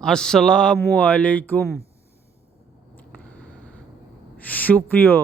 আসসালামু আলাইকুম। সুপ্রিয়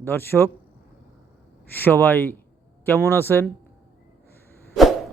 দর্শক, সবাই কেমন আছেন?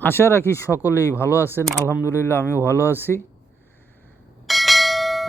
আশা রাখি সকলেই ভালো আছেন, আলহামদুলিল্লাহ আমিও ভালো আছি।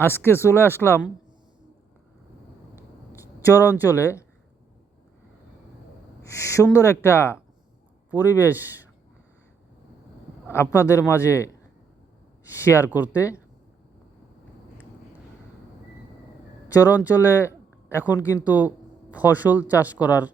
আজকে চলে আসলাম চর অঞ্চলে সুন্দর একটা পরিবেশ আপনাদের মাঝে শেয়ার করতে। চরাঞ্চলে এখন কিন্তু ফসল চাষ করার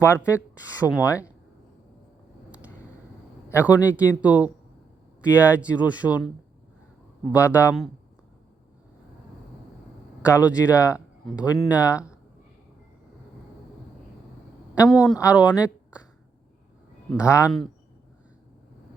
পারফেক্ট সময়। এখনই কিন্তু পেঁয়াজ, রসুন, বাদাম, কালোজিরা, ধন্যা এমন আরও অনেক ধান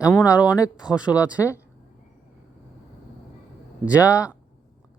এমন আরও অনেক ফসল আছে যা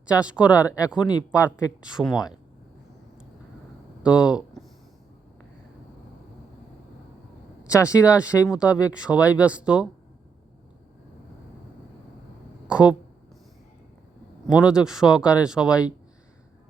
চাষ করার এখনই পারফেক্ট সময়। তো চাষিরা সেই মোতাবেক সবাই ব্যস্ত। খুব মনোযোগ সহকারে সবাই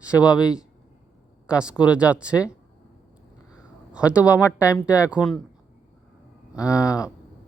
সেভাবেই কাজ করে যাচ্ছে। হয়তো আমার টাইমটা এখন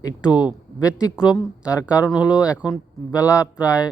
একটু ব্যতিক্রম, তার কারণ হলো এখন বেলা প্রায়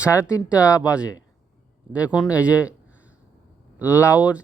সাড়ে তিনটা বাজে। দেখুন, এই যে লাউর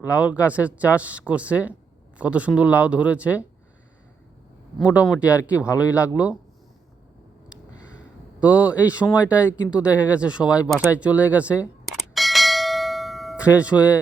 লাউর গাছের চাষ করছে, কত সুন্দর লাউ ধরেছে। মোটামুটি আর কি ভালোই লাগল। তো এই সময়টায় কিন্তু দেখা গেছে সবাই বাসায় চলে গেছে। ফ্রেশ হয়ে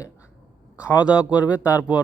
খাওয়া দাওয়া করবে, তারপর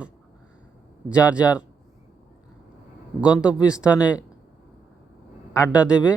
যার যার গন্তব্যস্থানে আড্ডা দেবে।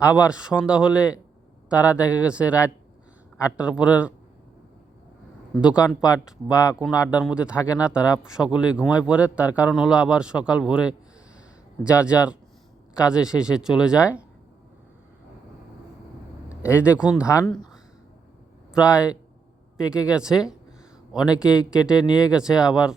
আবার সন্ধ্যা হলে তারা দেখা গেছে রাত আটটার পরের দোকানপাট বা কোনো আড্ডার মধ্যে থাকে না, তারা সকলেই ঘুমায় পড়ে। তার কারণ হলো আবার সকাল ভোরে যার যার কাজে শেষে চলে যায়। এই দেখুন, ধান প্রায় পেকে গেছে, অনেকেই কেটে নিয়ে গেছে, আবার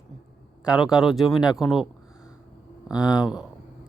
কারও কারও জমিন এখনও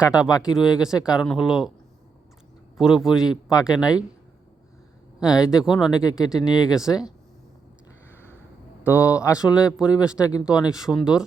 কাটা বাকি রয়ে গেছে, কারণ হলো পুরোপুরি পাকে নাই। হ্যাঁ এই দেখুন, অনেকে কেটে নিয়ে গেছে। তো আসলে পরিবেশটা কিন্তু অনেক সুন্দর।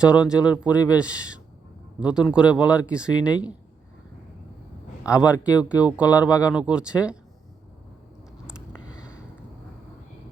চরাঞ্চলের পরিবেশ নতুন করে বলার কিছুই নেই। আবার কেউ কেউ কলার বাগানও করছে।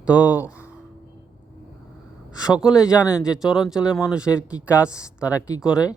তো সকলেই জানেন যে চরাঞ্চলের মানুষের কি কাজ, তারা কি করে।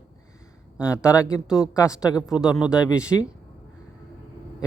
তারা কিন্তু কাজটাকে প্রাধান্য দেয় বেশি।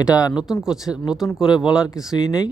এটা নতুন করছে নতুন করে বলার কিছুই নেই।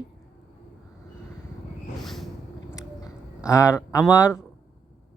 আর আমার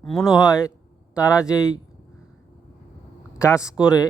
মনে হয় তারা যেই কাজ করে,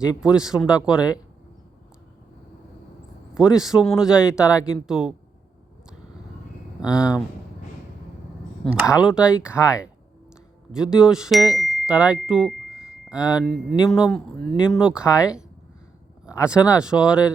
যেই পরিশ্রমটা করে, পরিশ্রম অনুযায়ী তারা কিন্তু ভালোটাই খায়। যদিও সে তারা একটু নিম্ন নিম্ন খায়। আছে না শহরের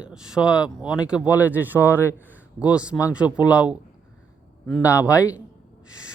অনেকে বলে যে শহরে গোস মাংস, পোলাও না ভাই।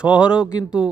শহরেও কিন্তু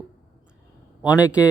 অনেকে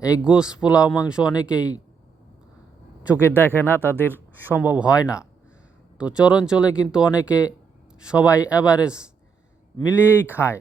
এই গোস পোলাও, মাংস অনেকেই চোখে দেখে না, তাদের সম্ভব হয় না। তো চরঞ্চলে কিন্তু অনেকে সবাই অ্যাভারেজ মিলিয়েই খায়।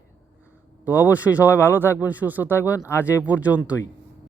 তো অবশ্যই সবাই ভালো থাকবেন সুস্থ থাকবেন। আজ এই পর্যন্তই।